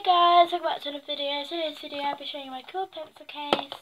Hey guys, welcome back to another video. So in this video I'll be showing you my cool pencil case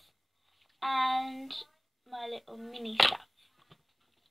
and my little mini stuff.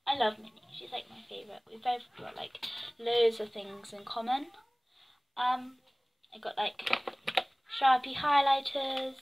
I love Minnie, she's like my favourite. We've both got like loads of things in common. Um, I got like Sharpie highlighters.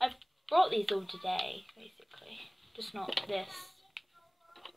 I brought these all today, basically. Just not this,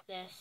this,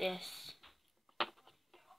this,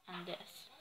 and this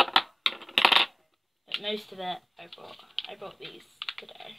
most of it I brought. I brought these today.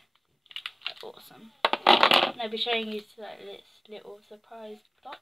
They're awesome. And I'll be showing you like, this little surprise block.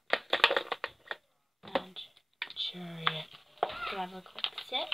And it. Can have a quick sip.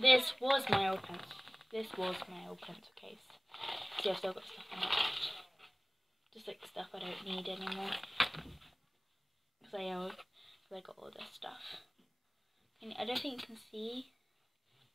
This was my old pencil. This was my old pencil case. See, I've still got stuff in it. Just like stuff I don't need anymore. Because I owe I got all this stuff. And I don't think you can see.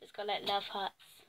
It's got like love hearts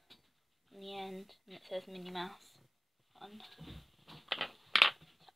in the end, and it says Minnie Mouse on.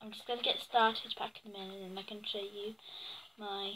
I'm just gonna get started back in a minute, and I can show you my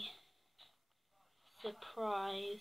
surprise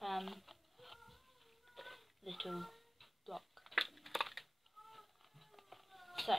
um, little block. So,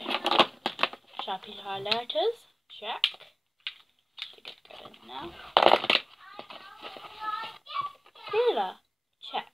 Sharpie highlighters, check now. Ruler, check.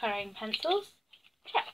Colouring pencils, check.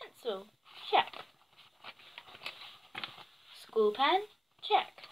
Pencil, check. School pen, check.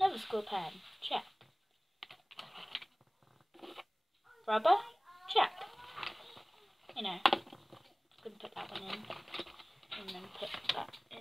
Another school pen, check. Rubber? Check. You know, I'm going to put that one in and then put that in.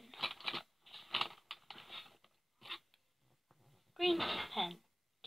Green pen.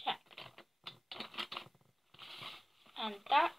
Check. And that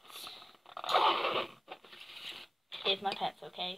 is my pencil case.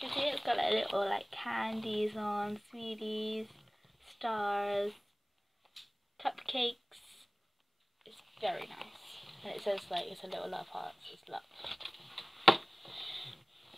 You see it's got like little like candies on, sweeties, stars, cupcakes. It's very nice. And it says like it's a little love heart, it's love.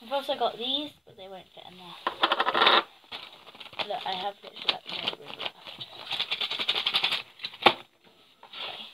I've also got these, but they won't fit in there. Look, I have literally like no room left. Okay.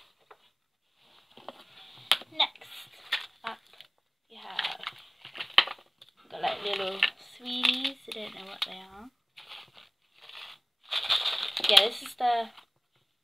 Next up, you have got like little sweeties. I don't know what they are. Yeah, this is the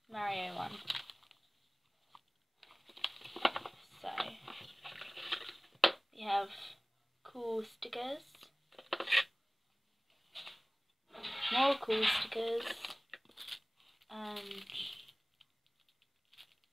Mario one. We have cool stickers. More cool stickers. And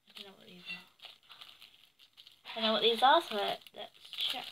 I don't know what these are. I know what these are, so let's check.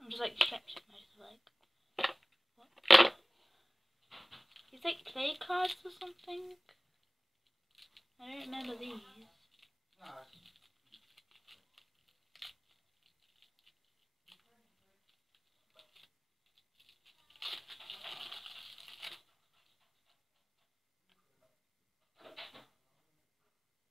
I'm just like stretching myself like what? Like play cards or something? I don't remember these.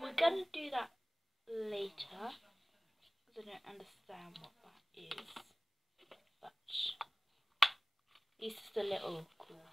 We're gonna do that later because I don't understand what that is. But this is the little cool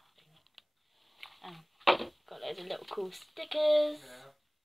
loads of little cool stickers,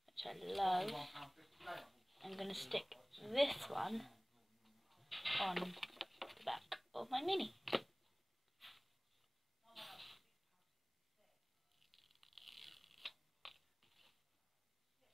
which I love. I'm going to stick this one on the back of my mini.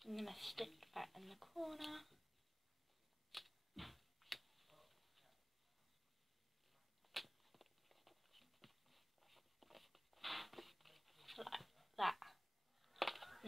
I'm going to stick that in the corner.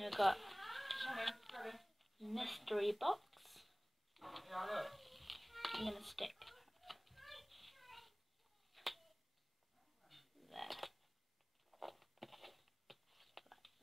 We've got mystery box. I'm gonna stick there.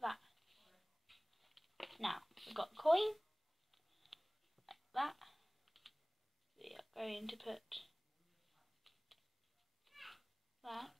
Like that. Now we've got coin like that. We are going to put that.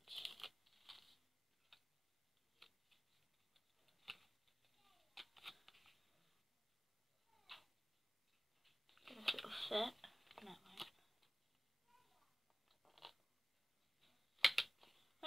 Guess it'll fit. No, it won't.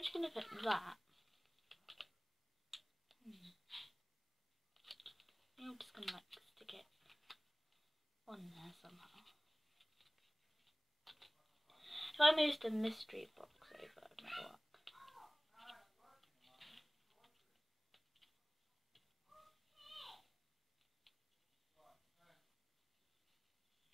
I'm just gonna put that. Hmm. I'm just gonna like stick it on there somehow. If I move the mystery box over, it might work.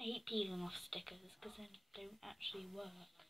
I hate peeling off stickers because they don't actually work.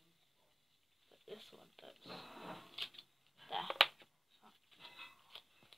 This one does. There.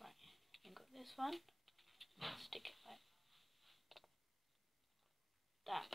Right, I've got this one. Stick it like that.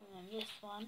And then this one.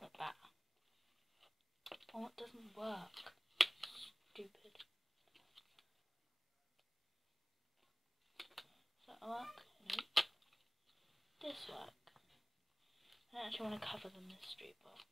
Like that. Oh, it doesn't work. Stupid. Does that work? Nope. This work. I don't actually want to cover the mystery box.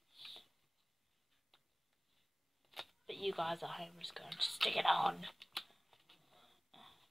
But you guys at home are just going to stick it on.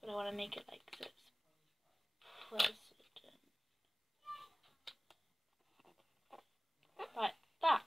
But I want to make it like this. President. Right, that.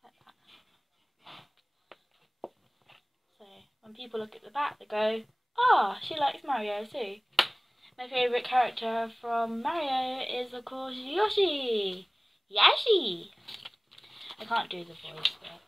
Like that. So, when people look at the back, they go, ah, oh, she likes Mario too. My favourite character from Mario is, of course, Yoshi. Yoshi! I can't do the voice, but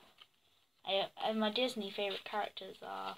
I, and my Disney favourite characters are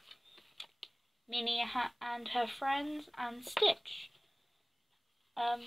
Minnie and her friends and Stitch. Um,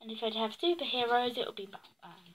and if I'd have superheroes, it would be Batman.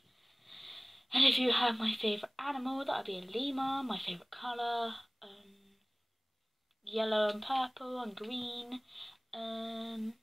And if you have my favourite animal, that would be a lemur. My favourite colour, um, yellow and purple and green. Um,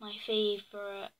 my favourite,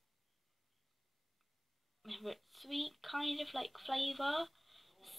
favourite sweet kind of like flavour,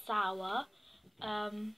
sour. Um,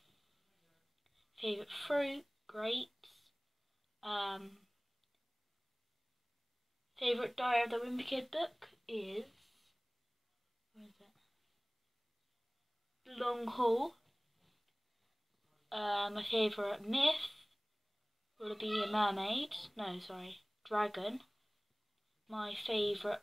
favourite fruit, grapes. Um, favourite Diary of the Wimpy Kid book is, what is it? Long Haul. Uh, my favourite myth will be a mermaid. No, sorry, dragon. My favourite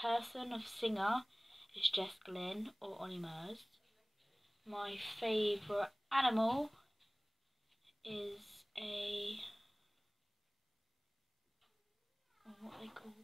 person of singer is Jess Glynne or Ollie. My favourite animal is a oh, what are they called?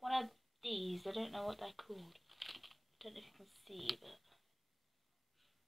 One of these. I don't know what they're called. I don't know if you can see, but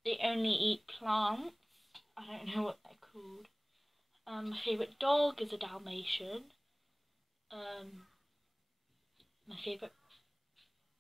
they only eat plants. I don't know what they're called. Um, my favourite dog is a Dalmatian. Um, my favourite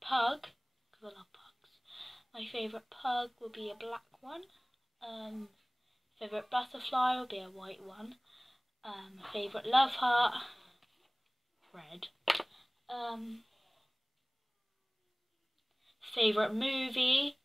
pug, because I love pugs. My favourite pug will be a black one. Um, favourite butterfly will be a white one. Um, favourite love heart, red. Um, favourite movie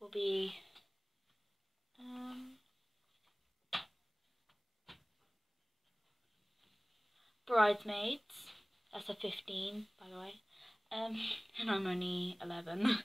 will be um, Bridesmaids. That's a 15, by the way. Um, and I'm only 11.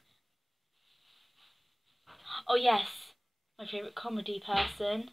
oh yes, my favourite comedy person.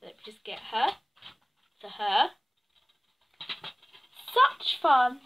Let me just get her. For her. Such fun!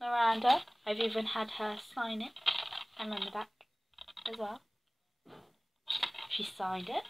Miranda. I've even had her sign it. And on the back as well. She signed it.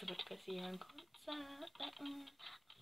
I got to go see her in concert. Uh -uh.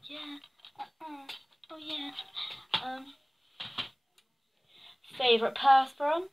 Yeah. Uh oh yeah. Um. Favorite person. From.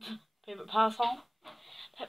favorite person.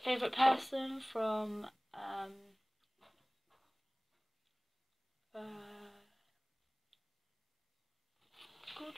Favorite person from um. Uh, good.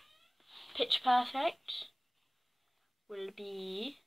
Pitch Perfect will be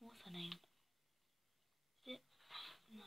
what's her name? Is it no.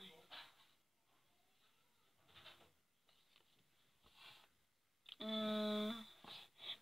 Uh,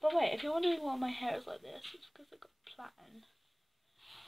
but wait, if you're wondering why my hair is like this, it's because I got platin.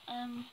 Um,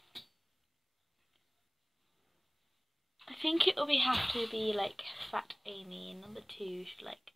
I think it will be have to be like Fat Amy, number two should like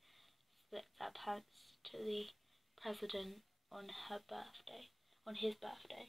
split her pants to the president on her birthday, on his birthday,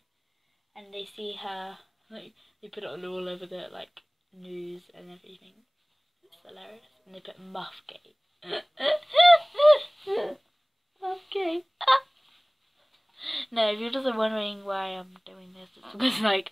and they see her like they put it on all over the like news and everything. It's hilarious, and they put Muffgate. Muffgate. now, if you're just wondering why I'm doing this, it's because like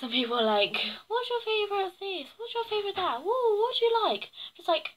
some people are like, "What's your favorite this? What's your favorite that? Whoa, what do you like?" It's like,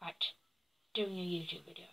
right, doing a YouTube video.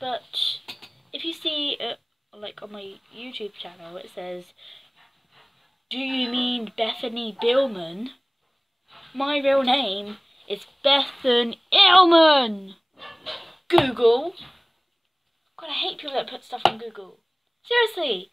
But if you see it, like on my YouTube channel, it says, "Do you mean Bethany Billman?" My real name is Bethan Illman. Google. God, I hate people that put stuff on Google. Seriously,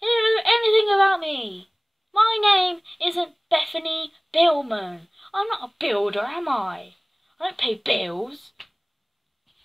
they don't know anything about me. My name isn't Bethany Billman. I'm not a builder, am I? I don't pay bills.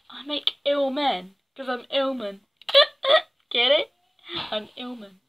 I make ill men because I'm Illman. Get it? I'm Illman.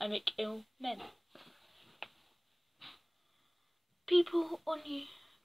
I make ill men. People on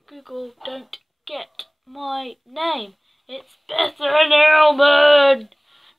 Google don't get my name. It's Bethany Illman,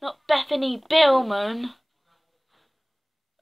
not Bethany Billman.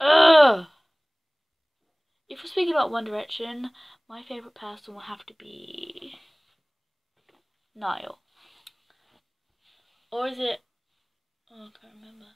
Ugh. If we're speaking about One Direction, my favourite person will have to be Niall. Or is it? Oh, I can't remember.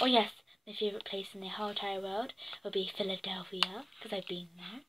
Oh yes, my favourite place in the whole entire world will be Philadelphia because I've been there.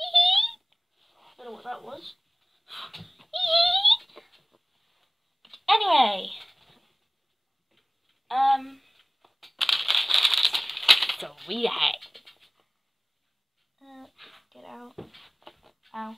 I don't know what that was. Anyway, um, sweetheart. Uh, get out. Ow.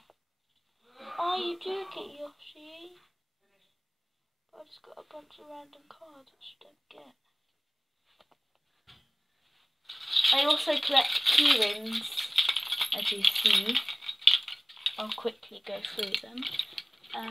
Oh, you do get Yoshi. But I just got a bunch of random cards which I don't get. I also collect key rings, as you see. I'll quickly go through them. Um,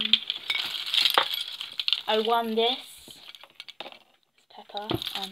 I won this. Pepper. Um,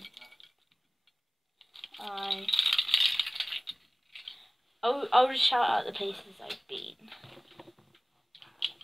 I. I'll, I'll just shout out the places I've been.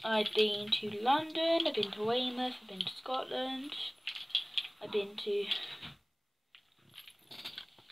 I've been to London, I've been to Weymouth, I've been to Scotland, I've been to.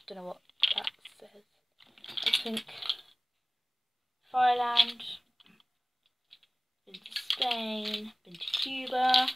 don't know what that says. I think. Thailand, been to Spain, been to Cuba,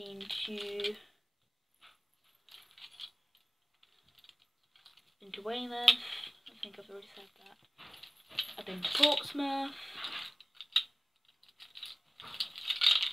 been to been to Weymouth. I think I've already said that. I've been to Portsmouth.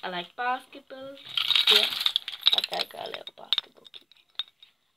I like basketball. Yeah, I've got a little basketball key.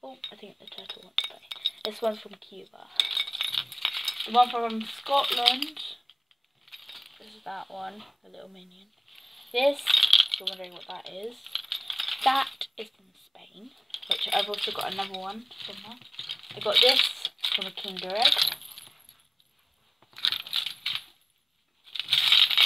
Oh, I think the turtle wants to play. This one's from Cuba. The one from Scotland. This is that one, the little minion. This, if you're wondering what that is, that is from Spain, which I've also got another one from there. I got this from a Kinder Egg.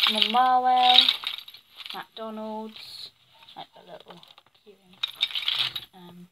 From Marwell, McDonald's, like a little keyring. Um,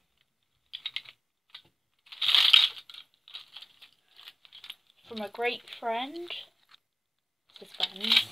from a great friend, his friends,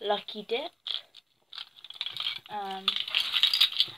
Lucky Dip. Um,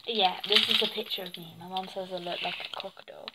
yeah, this is a picture of me. My mom says I look like a crocodile.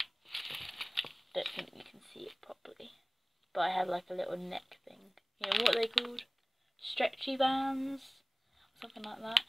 Don't think you can see it properly. But I have like a little neck thing. You know what they called? Stretchy bands? Something like that.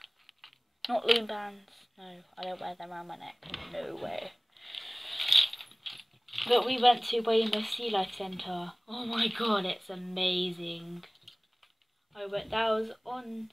Not loom bands. No, I don't wear them around my neck. No way. But we went to Weymouth Sea Life Centre. Oh my god, it's amazing. I went, that was on,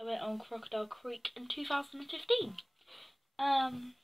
I went on Crocodile Creek in 2015. Um,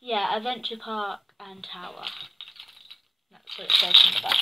yeah, Adventure Park and Tower. That's what it says in the back.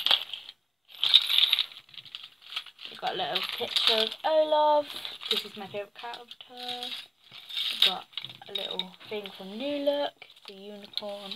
We've got a little picture of Olaf. This is my favourite character. We've got a little thing from New Look the unicorn.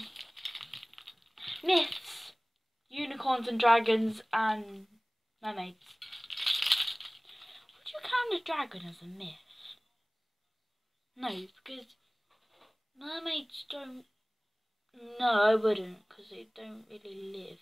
Myths! Unicorns and dragons and mermaids. A dragon as a myth? No, because mermaids don't. No, I wouldn't, because they don't really live,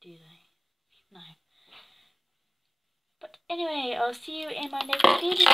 do they? No. But anyway, I'll see you in my next video.